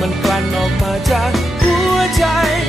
มันกลั่นออกมาจากหัวใจ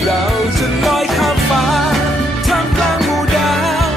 เราจะลอยข้ามฟ้าท่ามกลางหมู่ดาว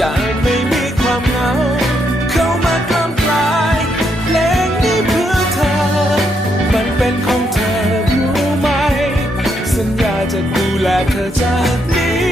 จะไม่มีความเหงา เข้ามากล้ำกลายเพลงนี้เพื่อเธอ มันเป็นของเธอรู้ไหม สัญญาจะดูแลเธอจากนี้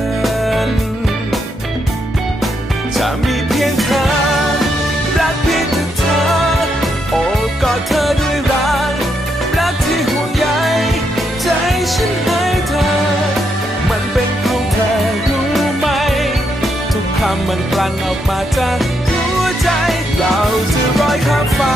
มันกลั่นออกมาจากหัวใจ เราจะลอยข้ามฟ้า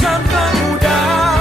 ท่ามกลางหมู่ดาว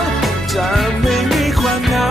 จะไม่มีความเหงา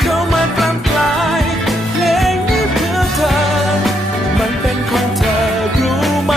เข้ามากล้ำกลายเพลงนี้เพื่อเธอ มันเป็นของเธอรู้ไหม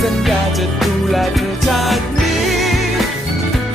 สัญญาจะดูแลเธอจากนี้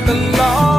ตลอด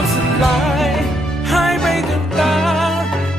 าสลายหายไปกับตา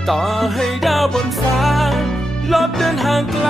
ต่อให้ดาวบนฟ้า ลบเดินห่างไกล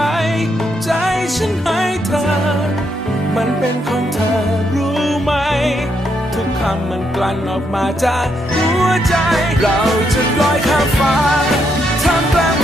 ใจฉันให้เธอ มันเป็นของเธอรู้ไหม ทุกคำมันกลั่นออกมาจากหัวใจ เราจะลอยข้ามฟ้าทำกลาง